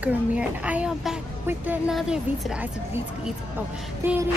girl Mirror, and I am back with another V to the I to the V to the E to the O video.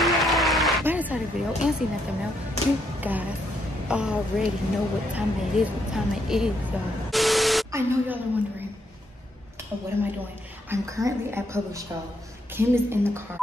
By the of the video and see nothing else, you guys already know what time it is, what time it is, y'all. I know y'all are wondering, what am I doing? I'm currently at Publix, y'all. Kim is in the car.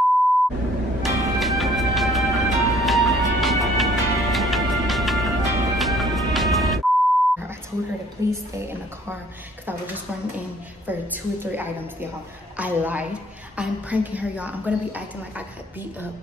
Told her to please stay in the car because I was just running in for two or three items, y'all. I lied. I'm pranking her, y'all. I'm gonna be acting like I got beat up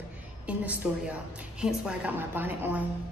in the store, y'all. Hence why I got my bonnet on.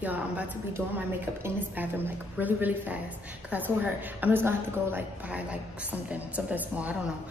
Y'all, I'm about to be doing my makeup in this bathroom like really, really fast. Cause I told her I'm just gonna have to go like buy like something, something small, I don't know.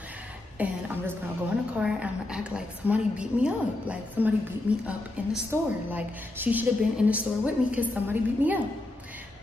And I'm just gonna go in the car and I'm gonna act like somebody beat me up. Like somebody beat me up in the store. Like she should have been in the store with me because somebody beat me up.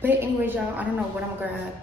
But anyways, y'all, I don't know what I'm gonna grab.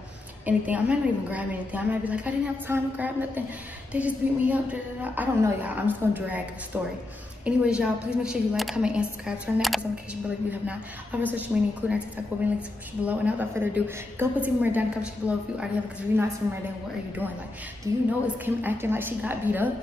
Anything. I might not even grab anything. I might be like, I didn't have time to grab nothing. They just beat me up. Da, da, da. I don't know, y'all. I'm just gonna drag the story. Anyways, y'all, please make sure you like, comment, and subscribe. Turn that notification bell if you have not. All our social media, including our TikTok, will be in the description below. And without further ado, go put Team Red down in the comment below if you already have it. Because if you're not Team Red, then what are you doing? Like, do you know is Kim acting like she got beat up?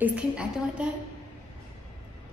Is Kim acting like that?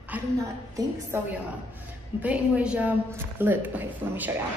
I do not think so, y'all. But anyways, y'all, look. Okay, let me show y'all.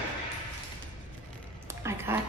I got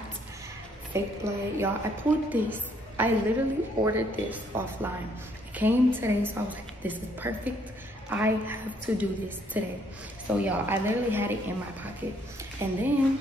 fake blood, y'all. I pulled this. I literally ordered this offline. It came today, so I was like, this is perfect. I have to do this today. So y'all, I literally had it in my pocket. And then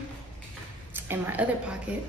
in my other pocket,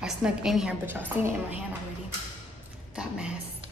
I snuck in here, but y'all seen it in my hand already. Got mask.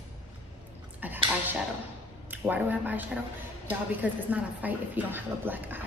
I got eyeshadow. Why do I have eyeshadow? Y'all, because it's not a fight if you don't have a black eye.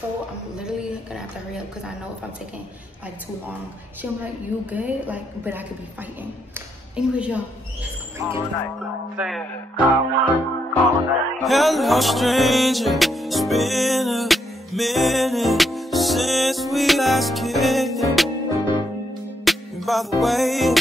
So I'm literally gonna have to hurry up because I know if I'm taking like too long, she'll be like, you good? Like, but I could be fighting. Anyways, y'all. Hello, stranger. It's been a minute since we last kicked it. And by the way,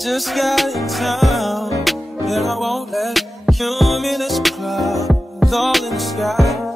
just got in town, and I won't let cumulus clouds all in the sky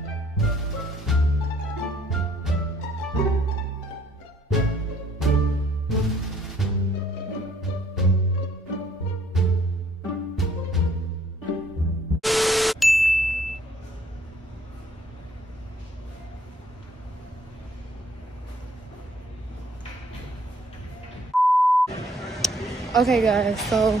Okay, guys, so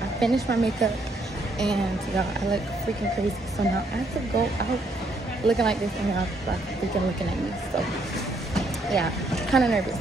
I finished my makeup and y'all, I look freaking crazy. So now I have to go out looking like this and y'all are freaking looking at me. So yeah, kind of nervous.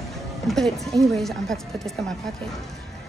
But anyways, I'm about to put this in my pocket.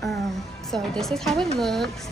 Um, so this is how it looks.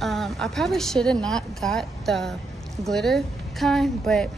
Um, I probably should have not got the glitter kind, but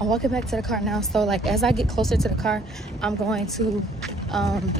I'm walking back to the car now. So like as I get closer to the car, I'm going to um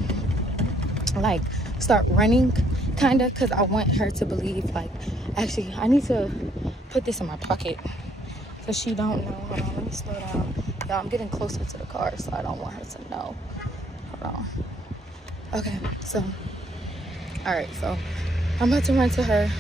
like start running kind of because i want her to believe like actually i need to put this in my pocket so she don't know. Hold on let me slow down. Y'all i'm getting closer to the car so i don't want her to know. Hold on. Okay so all right so i'm about to run to her.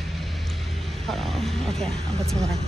Hold on okay i'm about to run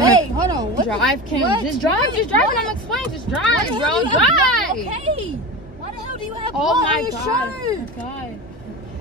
Hey, hold on. What Drive, Kim. What? Just drive. Just drive, What? and I'm explaining. Just drive, bro. do you have Drive. Okay. Why the hell do you have Oh blood my on your god. shirt? Oh my god.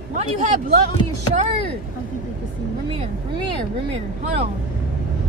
Why do you have blood on your shirt? I don't think they can see. Come here. Come here. here, Ramiere. Hold on.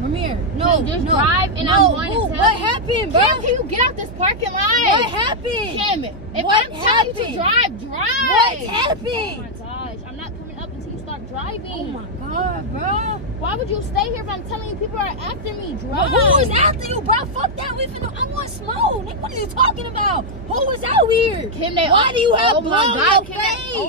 Ramiere, no, Just- just no, drive and no. I'm going to tell What happened, bro? Kim, can you get out this parking lot? What happened? Kim, if What I'm telling you to drive, drive. What Oh happened? my gosh, I'm not coming up until you start driving. Oh my god, bro. Why would you stay here if I'm telling you people are after me? Bro, Drive. who was after you, bro? Fuck that. We finna. I want smoke. Nigga, what are you talking about? Who was out here? Kim, they Why do you have oh blood my on God, your Kim, they- face? oh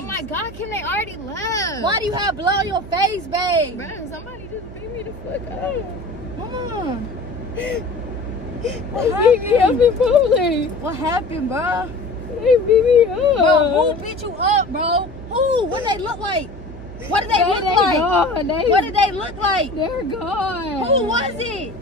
my God, Kim, they already left. Why do you have blood on your face, babe? Bro, somebody just beat me the fuck up. Mama. What happened? What happened, bro? They beat me up. Bro, who beat you up, bro? Who? What they look like? What did they They- look they like? Gone. They, What did they look like? They're gone. Who was it?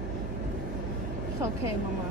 It's okay, mama.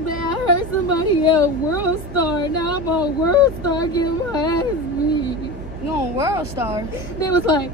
Man, I heard somebody yell World Star. Now I'm on World Star getting my ass beat. You on World Star? They was like,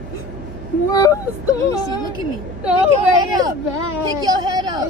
World Star. Let me see. Look at me. No, Pick your head up. bad. Pick your head up.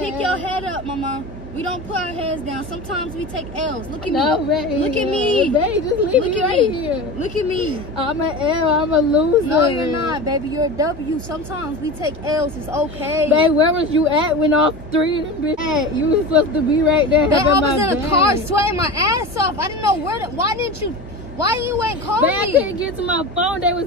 Pick your head up, mama. We don't put our heads down. Sometimes we take L's. Look at No, me. babe. Look at me. Babe, just leave Look me at right me. here. Look at me. I'm an L. I'm a loser. No, you're not, baby. You're a W. Sometimes we take L's. It's okay. Babe, where was you at when all three of them bitches at? You was supposed to be right there. Babe, I was in a car sweating my ass off. I didn't know where to. Why didn't you? Why you ain't call Babe, I couldn't get to my phone. They was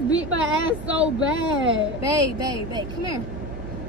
beat my ass so bad. Babe, babe, babe, come here.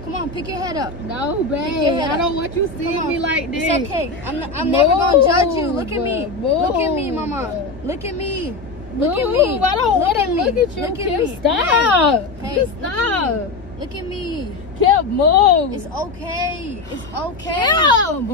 Come on, pick your head up. No, babe. I don't want you seeing me like this. It's okay. I'm, not, I'm never gonna judge you. Look at me. Move. Look at me, mama. Look at me. Look at me. I don't want to look at you. Look at Kim, me. stop. Hey, Just stop. Look at me. Kim, move. It's okay. It's okay. Kim.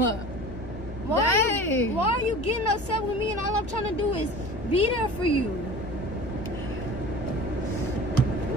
Why are, you, why are you getting upset with me and all I'm trying to do is be there for you?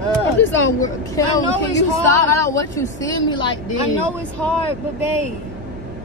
I'm Look, just on work. Kim, I know can it's you hard. stop? I don't want you seeing me like this. I know it's hard, but babe,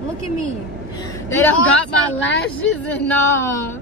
look at me. They You done got my lashes and uh,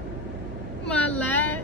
my lash.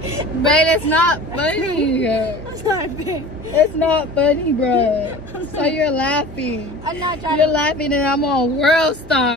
Babe, it's not funny. I'm sorry, babe. It's not funny, bro. So you're laughing. I'm not trying You're laughing and I'm on World Star.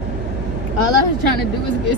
All I was trying to do was get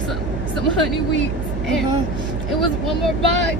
some, some, honey wheats. And Uh-huh. it was one more box.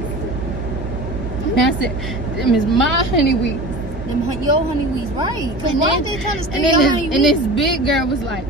And I said, them is my honey wheats. Them your honey wheats, right? Cause And why then- they trying to steal And your this, honey and this big girl was like,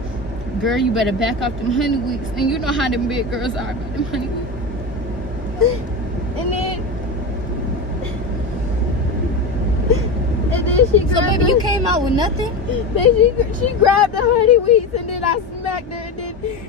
girl, you better back off them honey wheats. And you know how them big girls are about them honey wheats. And then, and then she So baby, you came out with nothing. then she, she grabbed the honey wheats and then I smacked her and then,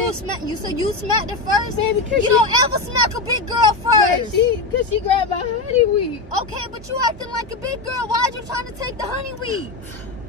You smack. You said you smacked it first. Baby, you she- don't ever smack a big girl first. she, cause she grabbed my honey wheat. Okay, but you acting like a big girl. Why'd you trying to take the honey wheat?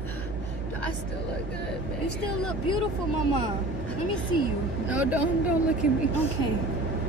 I still look good, You still look beautiful, mama. Let me see you. No, don't, don't look at me. Okay.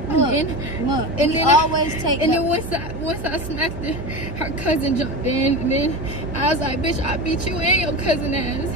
And Look, then, look. and we then I- always take. and the- then once I, once I smacked her, her cousin jumped in, and then I was like, bitch, I beat you and your cousin ass.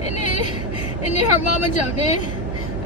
And then, and then her mama jumped in.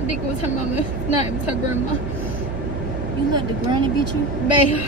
I think it was her mama, not it was her grandma. you let the granny beat you. Babe,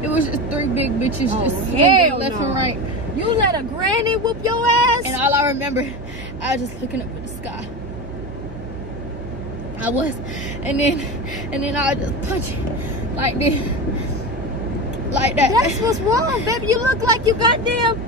it was just three big bitches Oh, just hell swinging left no. and right. You let a granny whoop your ass. And all I remember, I was just looking up at the sky. I was, and then, and then I just punching like this, like that. That's what's wrong, baby. You look like you goddamn.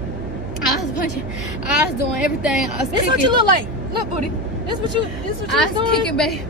I was punching. I was doing everything. I was This kicking. what you look like. Look, booty. This what you. This what you I was was doing. kicking, babe.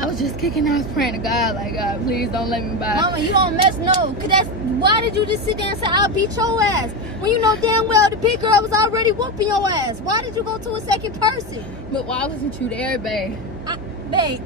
I was just kicking. I was praying to God, like God, please don't let me buy. Mama, you don't mess no. Cause that's why did you just sit there and say I'll beat your ass when you know damn well the big girl was already whooping your ass? Why did you go to a second person? But why wasn't you there, babe? I, babe,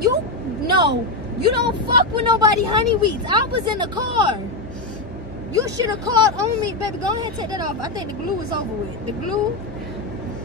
you no, you don't fuck with nobody honey weeds. I was in the car. You should have called on me, baby. Go ahead, and take that off. I think the glue is over with. The glue.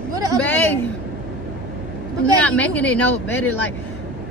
What the other Babe, But not making it no better. Like,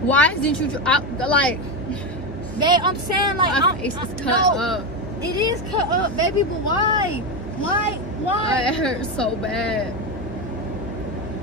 why didn't you? I, like, Babe, I'm saying like my I'm, face I- is cut no, up. It is cut up, baby. But why? Why? Why? It hurts so bad.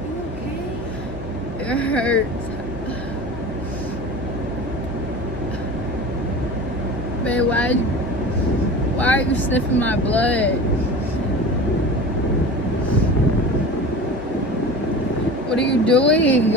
You okay? It hurts. Babe, why? Why are you sniffing my blood? What are you doing?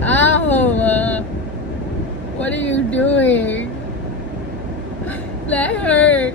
Ow! What are you doing? That hurt.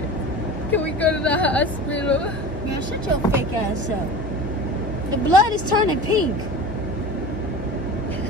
Can we go to the hospital? Man, shut your fake ass up. The blood is turning pink.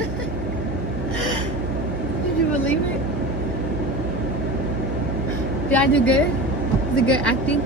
Did you believe it? Did I do good? It good acting?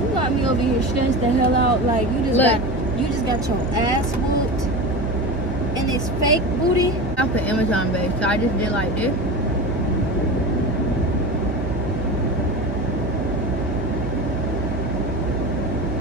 You got me over here stressed the hell out. Like you just Look. got you just got your ass whooped and this fake booty. I put Amazon base, so I just did like this.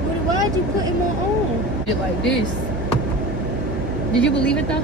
Booty, why'd you put him on? Did like this. Did you believe it though?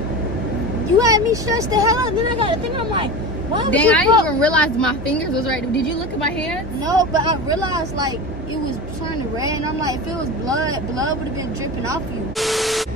You had me stressed the hell out. Then I got to think I'm like, why would Dang, you I didn't even realize my fingers was right. Did you look at my hand? No, but I realized like it was turning red, and I'm like, if it was blood, blood would have been dripping off you.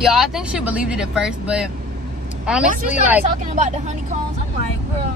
Y'all, I think she believed it at first, but honestly, like talking about the honeycombs, I'm like, bro,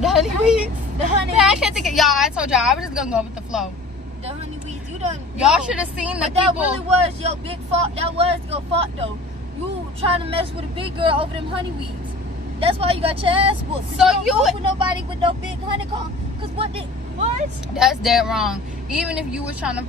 the honeyweeds. the honey, Man, I can't think of y'all. I told y'all I was just gonna go with the flow. the honeyweeds, you done. Y'all should have seen the But that really was your big fault. That was your fault though. You trying to mess with a big girl over them honeyweeds. That's why you got your ass whooped. So you, you with nobody with no big honeycomb. Cause what did what? That's dead wrong. Even if you were trying to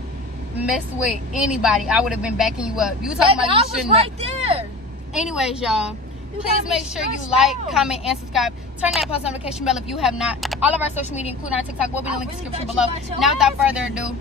mess with anybody, I would have been backing you up. You talking Baby, about you was shouldn't. right there. Anyways, y'all, You please make sure you like, out. comment, and subscribe. Turn that post notification bell if you have not. All of our social media, including our TikTok, will be in the link really description below. you Now, without further ado,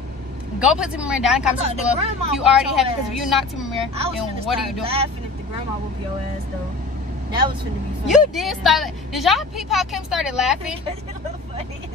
go put Team Mirror down in the comment section below. you already have it, because if you're not Team Mirror, then what are you doing? laughing if the grandma whoop your ass though. That was finna be funny. You did start. Did y'all peep how Kim started laughing? funny.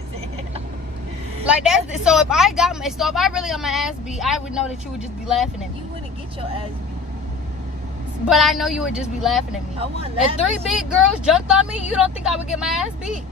Like that's so. If I got my, so if I really got my ass beat, I would know that you would just be laughing at me. You wouldn't get your ass beat. But I know you would just be laughing at me. I wasn't If three big girls jumped on me, you don't think I would get my ass beat?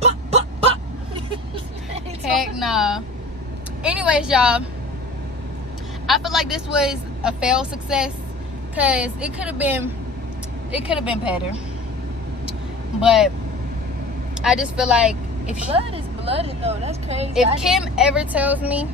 Heck nah. Anyways, y'all, I feel like this was a failed success because it could have been, it could have been better. But I just feel like if she, Blood is blood, though. That's crazy. if I- Kim ever tells me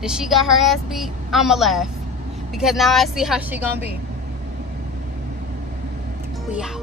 that she got her ass beat, I'ma laugh because now I see how she gonna be. We out.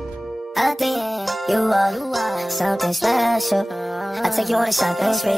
I think you are something special. I take you on a shopping spree.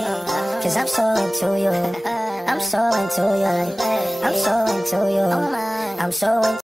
Cause I'm so into you. I'm so into you. I'm so into you. I'm so into